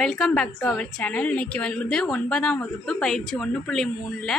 Welcome back to our channel இன்றைக்கி வந்து ஒன்பதாம் வகுப்பு பயிற்சி ஒன்று புள்ளி மூணில்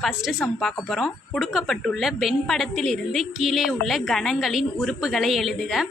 ஃபஸ்ட்டு சம் பார்க்க போகிறோம் கொடுக்கப்பட்டுள்ள வெண்படத்தில் இருந்து கீழே உள்ள கணங்களின் உறுப்புகளை எழுதுக.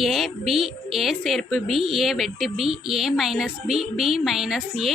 ஏ பி ஏ சேர்ப்பு பி ஏ வெட்டு B A minus B B minus A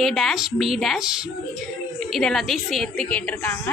A dash B dash இது எல்லாத்தையும் சேர்த்து கேட்டிருக்காங்க.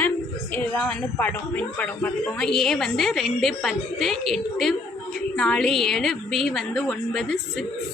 இதுதான் வந்து படம் வெண்படம் பார்த்துக்கோங்க. ஏ வந்து ரெண்டு பத்து எட்டு நாலு ஏழு பி வந்து ஒன்பது சிக்ஸ்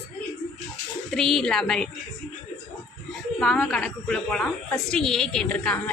த்ரீ லெவல் வாங்க கணக்குக்குள்ளே போகலாம் ஃபஸ்ட்டு ஏ கேட்டிருக்காங்க.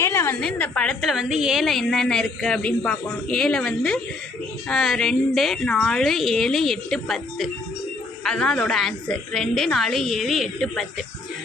ஏல வந்து இந்த படத்தில் வந்து ஏல என்னென்ன இருக்குது அப்படின்னு பார்க்கணும். ஏல வந்து ரெண்டு நாலு ஏழு எட்டு பத்து. அதுதான் அதோட ஆன்சர் ரெண்டு நாலு ஏழு எட்டு பத்து.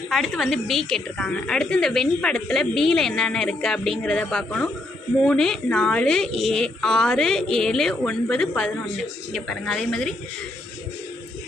அடுத்து வந்து பி கேட்டிருக்காங்க. அடுத்து இந்த வெண்படத்தில் பியில் என்னென்ன இருக்குது அப்படிங்கிறத பார்க்கணும். மூணு நாலு ஏ ஆறு ஏழு ஒன்பது பதினொன்று. இங்கே பாருங்கள் அதே மாதிரி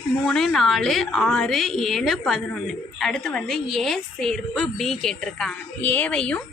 மூணு நாலு ஆறு ஏழு பதினொன்று அடுத்து வந்து ஏ சேர்ப்பு பி கேட்டிருக்காங்க. ஏவையும்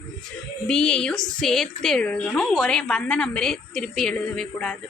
பியையும் சேர்த்து எழுதணும். ஒரே வந்த நம்பரே திருப்பி எழுதவே கூடாது.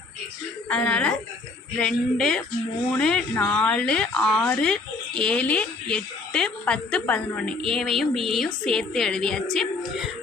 அதனால் ரெண்டு மூணு நாலு ஆறு ஏழு எட்டு பத்து பதினொன்று ஏவையும் பியையும் சேர்த்து எழுதியாச்சு.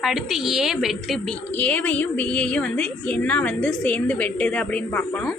அடுத்து ஏ வெட்டு பி. ஏவையும் பியையும் வந்து என்ன வந்து சேர்ந்து வெட்டுது அப்படின்னு பார்க்கணும்.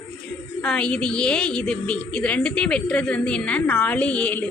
இது ஏ இது பி இது ரெண்டுத்தையும் வெட்டுறது வந்து என்ன? நாலு ஏழு.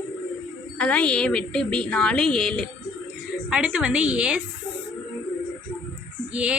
அதான் ஏ வெட்டு பி நாலு ஏழு. அடுத்து வந்து ஏ ஏ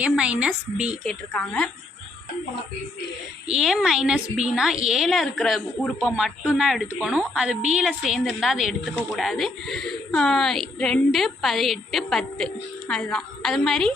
ஏ மைனஸ் பி கேட்டிருக்காங்க. ஏ மைனஸ் பினா ஏல இருக்கிற உறுப்பை மட்டும்தான் எடுத்துக்கணும். அது பியில் சேர்ந்துருந்தால் அதை எடுத்துக்கக்கூடாது ரெண்டு பதினெட்டு பத்து. அதுதான். அது மாதிரி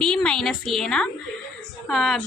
பி மைனஸ் ஏனால்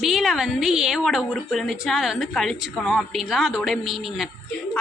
பியில் வந்து ஏவோட உறுப்பு இருந்துச்சுன்னா அதை வந்து கழிச்சுக்கணும் அப்படின்னு தான் அதோட மீனிங்கு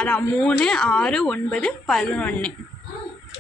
அதான் மூணு ஆறு ஒன்பது பதினொன்று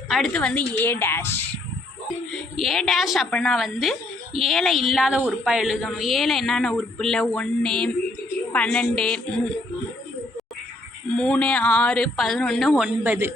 அடுத்து வந்து ஏ டேஷ் ஏ டேஷ் அப்படின்னா வந்து ஏல இல்லாத உறுப்பாக எழுதணும். ஏல என்னென்ன உறுப்பு இல்லை? ஒன்று பன்னெண்டு மூணு ஆறு பதினொன்று ஒன்பது.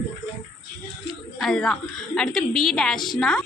அதுதான். அடுத்து பி டேஷ்னால்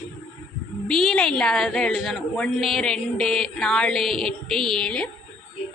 பியில் இல்லாததை எழுதணும். ஒன்று ரெண்டு நாலு எட்டு ஏழு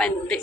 பத்து.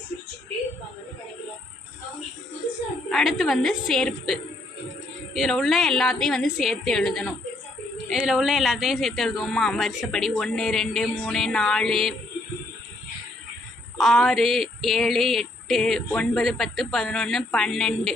அடுத்து வந்து சேர்ப்பு. இதில் உள்ள எல்லாத்தையும் வந்து சேர்த்து எழுதணும். இதில் உள்ள எல்லாத்தையும் சேர்த்து எழுதுவோமா? வருஷப்படி ஒன்று ரெண்டு மூணு நாலு ஆறு ஏழு எட்டு ஒன்பது பத்து பதினொன்று பன்னெண்டு.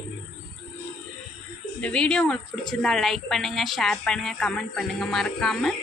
இந்த வீடியோ உங்களுக்கு பிடிச்சிருந்தா லைக் பண்ணுங்கள் ஷேர் பண்ணுங்கள் கமெண்ட் பண்ணுங்கள் மறக்காமல்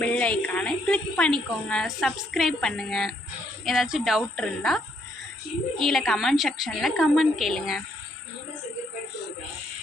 பெல் ஐக்கானை கிளிக் பண்ணிக்கோங்க. சப்ஸ்கிரைப் பண்ணுங்கள் ஏதாச்சும் டவுட் இருந்தால் கீழே கமெண்ட் செக்ஷனில் கமெண்ட் கேளுங்க.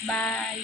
பாய்